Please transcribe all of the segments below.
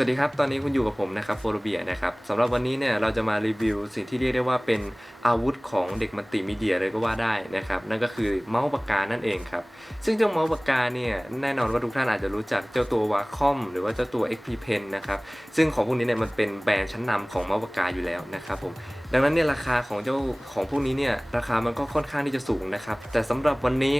สวัสดีครับ ตอนนี้คุณอยู่กับผมนะครับโฟโรเบียนะครับสำหรับวันนี้เนี่ยเราจะมารีวิวสิ่งที่เรียกได้ว่าเป็นอาวุธของเด็กมัลติมีเดียเลยก็ว่าได้นะครับนั่นก็คือเมาส์ปากกานั่นเองครับ ซึ่งเจ้าเมาส์ปากกาเนี่ยแน่นอนว่าทุกท่านอาจจะรู้จักเจ้าตัววาคอมหรือว่าเจ้าตัว XP Pen นะครับซึ่งของพวกนี้เนี่ยมันเป็นแบรนด์ชั้นนำของเมาส์ปากกาอยู่แล้วนะครับผมดังนั้นเนี่ยราคาของเจ้าของพวกนี้เนี่ยราคามันก็ค่อนข้างที่จะสูงนะครับแต่สำหรับวันนี้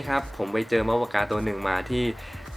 ครับผมไปเจอเมาส์ปากกาตัวหนึ่งมาที่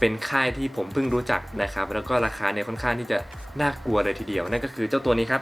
เป็นค่ายที่ผมเพิ่งรู้จักนะครับ แล้วก็ราคาเนี่ยค่อนข้างที่จะน่ากลัวเลยทีเดียว นั่นก็คือเจ้าตัวนี้ครับ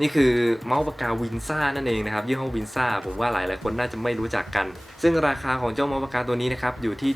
นี่คือเมาส์ปากกาวินซ่านั่นเองนะครับยี่ห้อวินซ่าผมว่าหลายหลายคนน่าจะไม่รู้จักกัน ซึ่งราคาของเจ้าเมาส์ปากกาตัวนี้นะครับอยู่ที่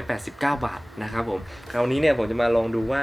789 บาทนะครับผมคราวนี้เนี่ยผมจะมาลองดูว่า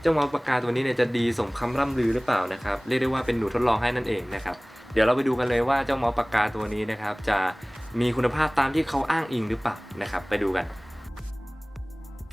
เจ้าเมาส์ปากกาตัวนี้เนี่ยจะดีสมคำร่ำลือหรือเปล่านะครับเรียกได้ว่าเป็นหนูทดลองให้นั่นเองนะครับเดี๋ยวเราไปดูกันเลยว่าเจ้าเมาส์ปากกาตัวนี้นะครับจะมีคุณภาพตามที่เขาอ้างอิงหรือเปล่านะครับ ไปดูกัน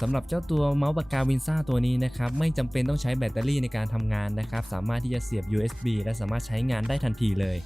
สำหรับเจ้าตัวเมาส์ปากกาวินซ่าตัวนี้นะครับไม่จำเป็นต้องใช้แบตเตอรี่ในการทำงานนะครับสามารถที่จะเสียบ USB และสามารถใช้งานได้ทันทีเลย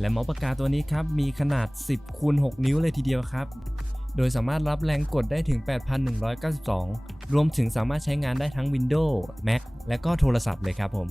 และเมาส์ปากกาตัวนี้ครับมีขนาด 10คูณ6นิ้วเลยทีเดียวครับ โดยสามารถรับแรงกดได้ถึง 8,192 รวมถึงสามารถใช้งานได้ทั้ง Windows Mac และก็โทรศัพท์เลยครับผม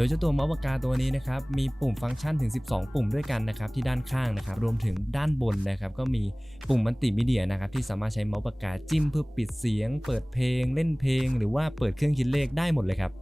ดยเจ้าตัวเมาส์ปากกาตัวนี้นะครับมีปุ่มฟังก์ชันถึง 12 ปุ่มด้วยกันนะครับที่ด้านข้างนะครับรวมถึงด้านบนนะครับก็มีปุ่มมัลติมีเดียนะครับที่สามารถใช้เมาส์ปากกาจิ้มเพื่อปิดเสียง เปิดเพลง เล่นเพลง หรือว่าเปิดเครื่องคิดเลขได้หมดเลยครับ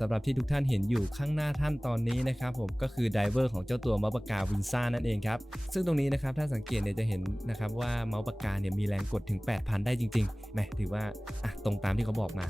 สำหรับที่ทุกท่านเห็นอยู่ข้างหน้าท่านตอนนี้นะครับผมก็คือไดเวอร์ของเจ้าตัวเมาส์ปากกาวินซ่านั่นเองครับ ซึ่งตรงนี้นะครับถ้าสังเกตเนี่ยจะเห็นนะครับว่าเมาส์ปากกาเนี่ยมีแรงกดถึง 8,000 ได้จริงๆแหมถือว่าอะตรงตามที่เขาบอกมา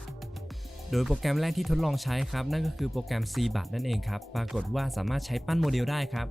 โดยโปรแกรมแรกที่ทดลองใช้ครับนั่นก็คือโปรแกรม C บัตนั่นเองครับปรากฏว่าสามารถใช้ปั้นโมเดลได้ครับ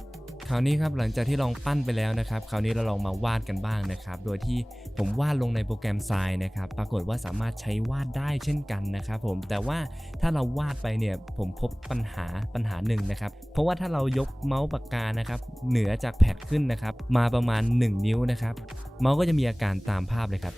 คราวนี้ครับหลังจากที่ลองปั้นไปแล้วนะครับคราวนี้เราลองมาวาดกันบ้างนะครับ โดยที่ผมวาดลงในโปรแกรมทรายนะครับ ปรากฏว่าสามารถใช้วาดได้เช่นกันนะครับผมแต่ว่าถ้าเราวาดไปเนี่ยผมพบปัญหาปัญหาหนึ่งนะครับ เพราะว่าถ้าเรายกเมาส์ปากกานะครับเหนือจากแพดขึ้นนะครับ มาประมาณ 1 นิ้วนะครับ เมาส์ก็จะมีอาการตามภาพเลยครับ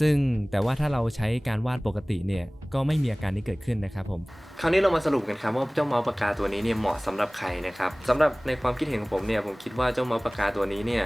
ซึ่งแต่ว่าถ้าเราใช้การวาดปกติเนี่ยก็ไม่มีอาการนี้เกิดขึ้นนะครับผมคราวนี้เรามาสรุปกันครับว่าเจ้าเมาส์ปากกาตัวนี้เนี่ยเหมาะสำหรับใครนะครับสำหรับในความคิดเห็นของผมเนี่ยผมคิดว่าเจ้าเมาส์ปากกาตัวนี้เนี่ย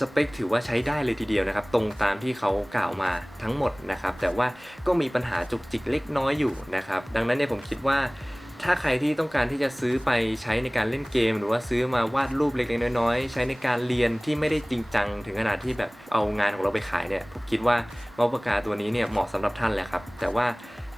สเปคถือว่าใช้ได้เลยทีเดียวนะครับ ตรงตามที่เขากล่าวมาทั้งหมดนะครับ แต่ว่าก็มีปัญหาจุกจิกเล็กน้อยอยู่นะครับ ดังนั้นเนี่ยผมคิดว่า ถ้าใครที่ต้องการที่จะซื้อไปใช้ในการเล่นเกม หรือว่าซื้อมาวาดรูปเล็กๆน้อยๆ ใช้ในการเรียนที่ไม่ได้จริงจัง ถึงขนาดที่แบบเอางานของเราไปขายเนี่ยผมคิดว่าเมาส์ปากกาตัวนี้เนี่ยเหมาะสำหรับท่านแหละครับ แต่ว่า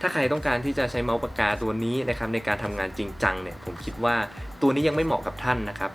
ถ้าใครต้องการที่จะใช้เมาส์ปากกาตัวนี้นะครับในการทำงานจริงจังเนี่ยผมคิดว่าตัวนี้ยังไม่เหมาะกับท่านนะครับ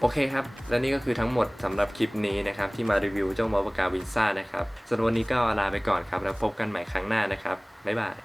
โอเคครับ และนี่ก็คือทั้งหมดสำหรับคลิปนี้นะครับ ที่มารีวิวเจ้าเมาส์ปากกาวินซ่านะครับสำหรับวันนี้ก็ลาไปก่อนครับ แล้วพบกันใหม่ครั้งหน้านะครับ บ๊ายบาย